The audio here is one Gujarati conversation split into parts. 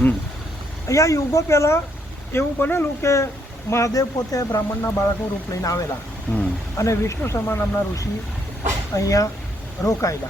હમ. અહીંયા યુગો પહેલાં એવું બનેલું કે મહાદેવ પોતે બ્રાહ્મણના બાળકનું રૂપ લઈને આવેલા. અને વિષ્ણુ શર્મા નામના ઋષિ અહીંયા રોકાયેલા.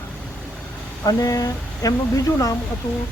અને એમનું બીજું નામ હતું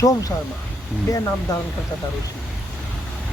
સોમ શર્મા. બે નામ ધારણ કરતા હતા ઋષિ.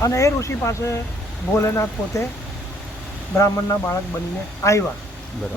અને એ ઋષિ પાસે ભોલેનાથ પોતે બ્રાહ્મણના બાળક બનીને આવ્યા.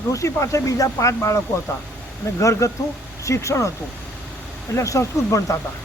ઋષિ પાસે બીજા પાંચ બાળકો હતા. અને ઘરગથ્થું શિક્ષણ હતું. એટલે સંસ્કૃત ભણતા હતા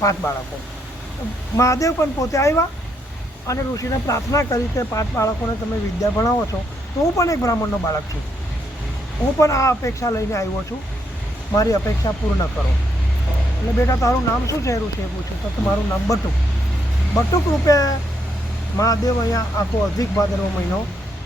પાંચ બાળકો. મહાદેવ પણ પોતે આવ્યા અને ઋષિને પ્રાર્થના કરી કે પાંચ બાળકોને તમે વિદ્યા ભણાવો છો. તો હું પણ એક બ્રાહ્મણનો બાળક છું. હું પણ આ અપેક્ષા લઈને આવ્યો છું. મારી અપેક્ષા પૂર્ણ કરો. એટલે બેટા તારું નામ શું છે? ઋષિએ પૂછ્યું. તો તમારું મારું નામ બટુક. બટુક રૂપે મહાદેવ અહીંયા આખો અધિક ભાદરવો મહિનો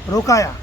રોકાયા.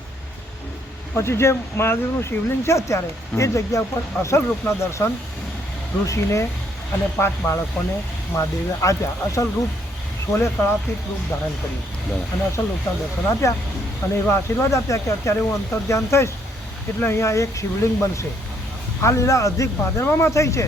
પછી જે મહાદેવનું શિવલિંગ છે અત્યારે એ જગ્યા ઉપર અસલ રૂપના દર્શન ઋષિને અને પાંચ બાળકોને મહાદેવે આપ્યા. અસલ રૂપ સોલે કળાથી રૂપ ધારણ કર્યું. અને અસલ રૂપના દર્શન આપ્યા અને એવા આશીર્વાદ આપ્યા કે અત્યારે હું અંતર ધ્યાન થઈશ એટલે અહીંયા એક શિવલિંગ બનશે. આ લીલા અધિક ભાદરવામાં થઈ છે.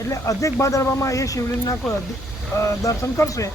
એટલે અધિક ભાદરવામાં એ શિવલિંગના કોઈ અધિક દર્શન કરશે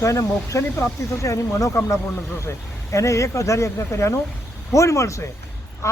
તો એને મોક્ષની પ્રાપ્તિ થશે એની મનોકામના પૂર્ણ થશે. એને એક હજાર યજ્ઞ કર્યાનું ફૂલ મળશે.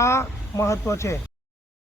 આ મહત્ત્વ છે.